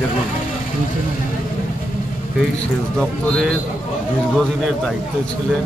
দেখুন এই সেচ দপ্তরের দীর্ঘদিনের দায়িত্বে ছিলেন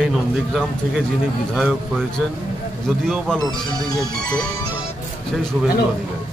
এই নন্দীগ্রাম থেকে যিনি বিধায়ক হয়েছেন যদিও বা লোডশেডিংয়ে দিত সেই শুভেন্দু অধিকারী।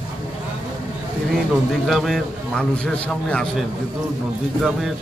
তিনি নন্দীগ্রামের মানুষের সামনে আসেন কিন্তু নন্দীগ্রামের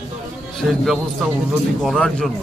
সেচ ব্যবস্থা উন্নতি করার জন্য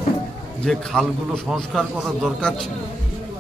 যে খালগুলো সংস্কার করার দরকার ছিল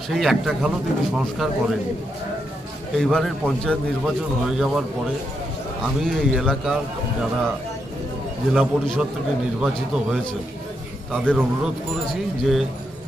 সেই একটা খালও তিনি সংস্কার করেননি। এইবারের পঞ্চায়েত নির্বাচন হয়ে যাওয়ার পরে আমি এই এলাকার যারা জেলা পরিষদ থেকে নির্বাচিত হয়েছে তাদের অনুরোধ করেছি যে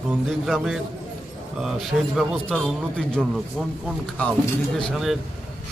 নন্দীগ্রামের সেচ ব্যবস্থার উন্নতির জন্য কোন কোন খাল ইরিগেশনের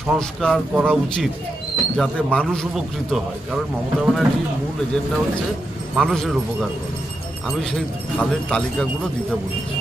সংস্কার করা উচিত যাতে মানুষ উপকৃত হয়। কারণ মমতা ব্যানার্জির মূল এজেন্ডা হচ্ছে মানুষের উপকার করা। আমি সেই খালের তালিকাগুলো দিতে বলেছি।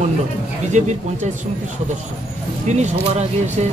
মণ্ডল, বিজেপির পঞ্চায়েত সমিতির সদস্য। তিনি সবার আগে এসে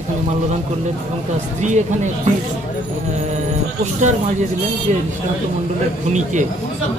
এখানে মাল্যদান করলেন। এবং তার স্ত্রী এখানে একটি পোস্টার মারিয়ে দিলেন যে নিশান্ত মণ্ডলের খুনিকে।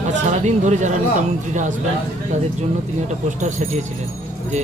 আর সারাদিন ধরে যারা নেতামন্ত্রীরা আসবেন, তাদের জন্য তিনি একটা পোস্টার সাজিয়েছিলেন যে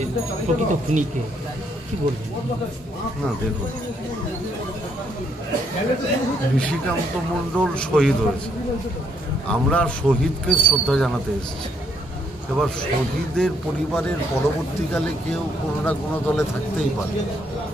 প্রকৃত খুনিকে। কি বলবেন? না ঋষিকান্ত মণ্ডল শহীদ হয়েছে। আমরা শহীদকে শ্রদ্ধা জানাতে এসেছি। এবার শহীদের পরিবারের পরবর্তীকালে কেউ কোনো না কোনো দলে থাকতেই পারে।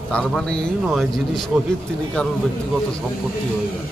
তার মানে এই নয় যিনি শহীদ তিনি কারোর ব্যক্তিগত সম্পত্তি হয়ে যান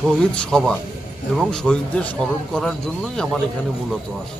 শহীদ সবার এবং শহীদদের স্মরণ করার জন্যই আমার এখানে মূলত আসে।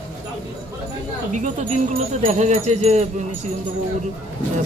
বিগত দিনগুলোতে দেখা গেছে যে নিশিকান্তবাবুর আহ,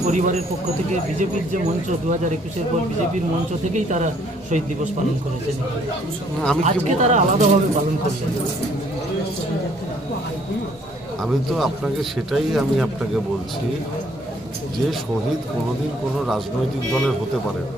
পরিবারের পক্ষ থেকে বিজেপির যে মঞ্চ দু হাজার একুশের পর বিজেপির মঞ্চ থেকেই তারা শহীদ দিবস পালন করেছেন। আমি আজকে তারা আলাদাভাবে পালন করছেন। আমি তো আপনাকে সেটাই আমি আপনাকে বলছি যে শহীদ কোনোদিন কোনো রাজনৈতিক দলের হতে পারে না।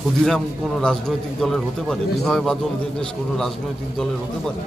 ক্ষুদিরাম কোনো রাজনৈতিক দলের হতে পারে বিনয় বাদল দীনেশ কোনো রাজনৈতিক দলের হতে পারে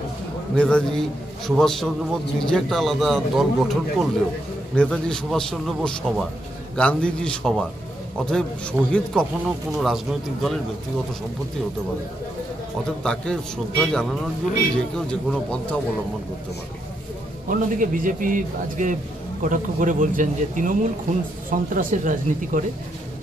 নেতাজি সুভাষচন্দ্র বোস নিজে একটা আলাদা দল গঠন করলেও নেতাজি সুভাষচন্দ্র বোস সবার, গান্ধীজি সবার, অতএব শহীদ কখনো কোনো রাজনৈতিক দলের ব্যক্তিগত সম্পত্তি হতে পারে অতএব তাকে শ্রদ্ধা জানানোর জন্য যে কেউ যে কোনো পন্থা অবলম্বন করতে পারে। অন্যদিকে বিজেপি আজকে কটাক্ষ করে বলছেন যে তৃণমূল খুন সন্ত্রাসের রাজনীতি করে,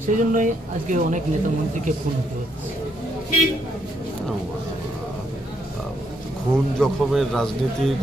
সেই জন্যই আজকে অনেক নেতা মন্ত্রীকে খুন হতে হচ্ছে। খুন জখমের রাজনীতির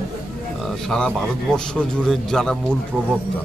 সারা ভারতবর্ষ জুড়ে যারা মূল প্রবক্তা,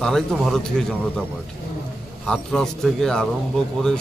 তারাই তো ভারতীয় জনতা পার্টি। হাতরাস থেকে আরম্ভ করে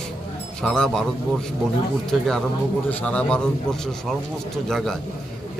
সারা ভারতবর্ষ, মণিপুর থেকে আরম্ভ করে সারা ভারতবর্ষের সমস্ত জায়গায়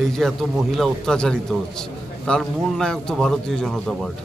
এই যে এত মহিলা অত্যাচারিত হচ্ছে তার মূল নায়ক তো ভারতীয় জনতা পার্টি।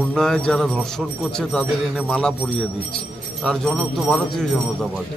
উন্নয়ে যারা ধর্ষণ করছে, তাদের এনে মালা পরিয়ে দিচ্ছে। তার জনক তো ভারতীয় জনতা পার্টি।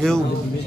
কেউ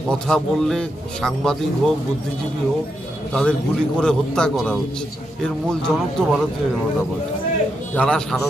কথা বললে সাংবাদিক হোক, বুদ্ধিজীবী হোক, তাদের গুলি করে হত্যা করা হচ্ছে। এর মূল জনক তো ভারতীয় জনতা পার্টি। যারা সারা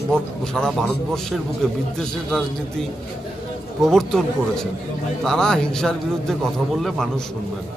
সারা ভারতবর্ষের বুকে বিদ্বেষের রাজনীতি প্রবর্তন করেছেন, তারা হিংসার বিরুদ্ধে কথা বললে মানুষ শুনবে না।